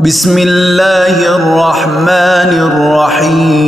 بسم الله الرحمن الرحيم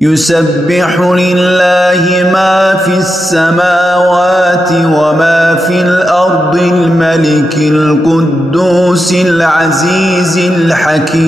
يسبح لله ما في السماوات وما في الأرض الملك القدوس العزيز الحكيم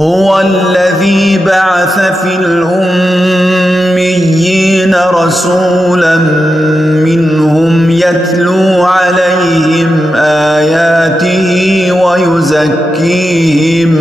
هو الذي بعث في الأميين رسولا منهم يتلو عليهم آياته ويزكيهم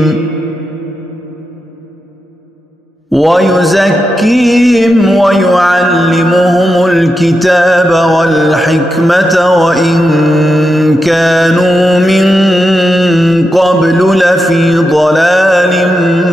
ويزكيهم ويعلمهم الكتاب والحكمة وإن كانوا من قبل لفي ضلال مبين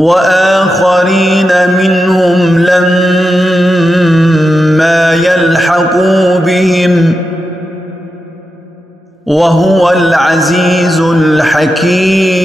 وآخرين منهم لما يلحقوا بهم وهو العزيز الحكيم.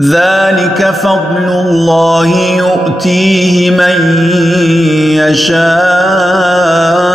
ذلك فضل الله يؤتيه من يشاء.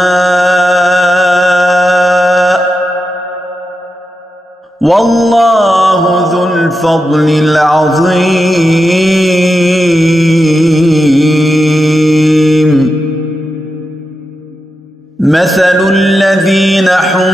والله ذو الفضل العظيم. مثل الذين حملوا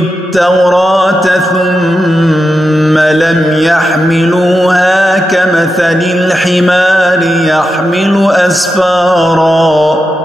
التوراة ثم لم يحملوها كمثل الحمار يحمل أسفارا.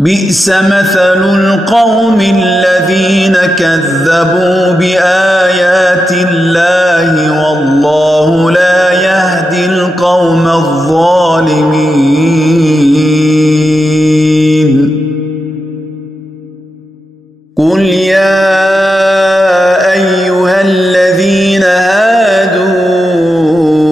بئس مثل القوم الذين كذبوا بآيات الله والله لا يهدي القوم الظالمين.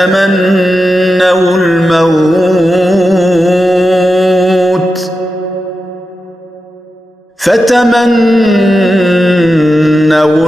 فتمنوا الموت. فتمنوا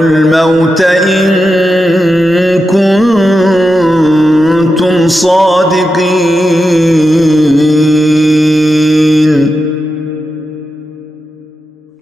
الموت إن كنتم صادقين.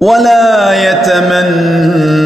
ولا يتمنونه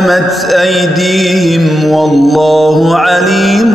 قدمت أيديهم والله عليم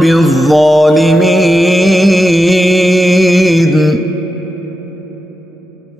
بالظالمين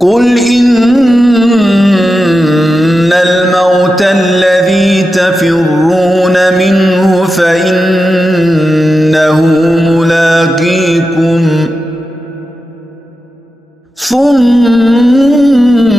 قل إن الموت الذي تفرون منه فإنه ملاقيكم ثم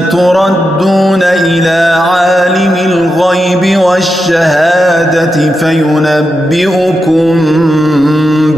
تردون إلى عالم الغيب والشهادة فينبئكم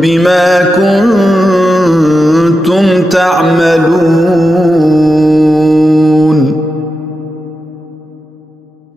بما كنتم تعملون.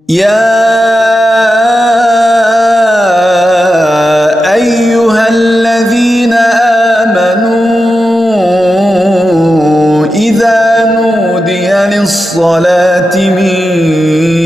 يا للصلاة من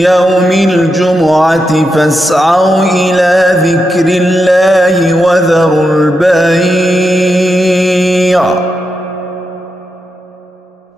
يوم الجمعة فاسعوا إلى ذكر الله وذروا البيع.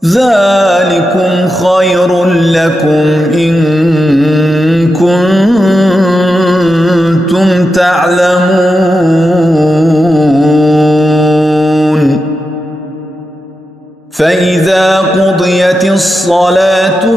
ذلكم خير لكم إن كنتم تعلمون. فإذا قضيت الصلاة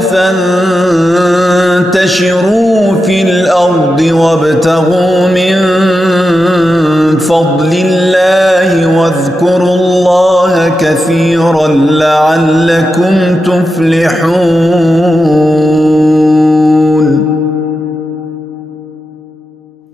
فانتشروا في الأرض وابتغوا من فضل الله واذكروا الله كثيرا لعلكم تفلحون.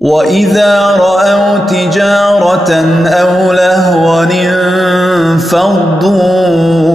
وإذا رأوا تجارة أو لهوا انفضوا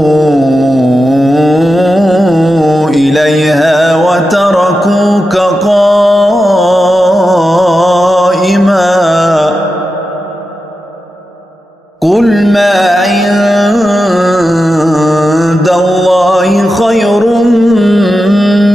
قائما قل ما عند الله خير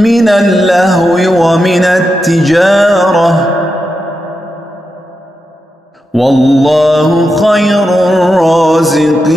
من اللهو ومن التجارة والله خير الرازقين